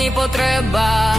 Ній потреба,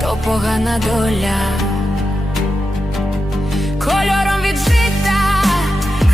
то погана доля. Кольором від жита,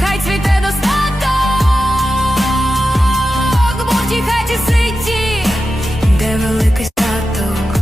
хай цвіте достаток, бо в тій хаті ситі, де великий статок.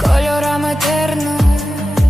Кольорами терну,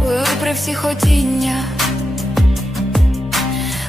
випри всі хотіння.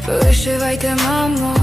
Вишивайте, мамо,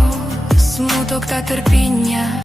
смуток та терпіння.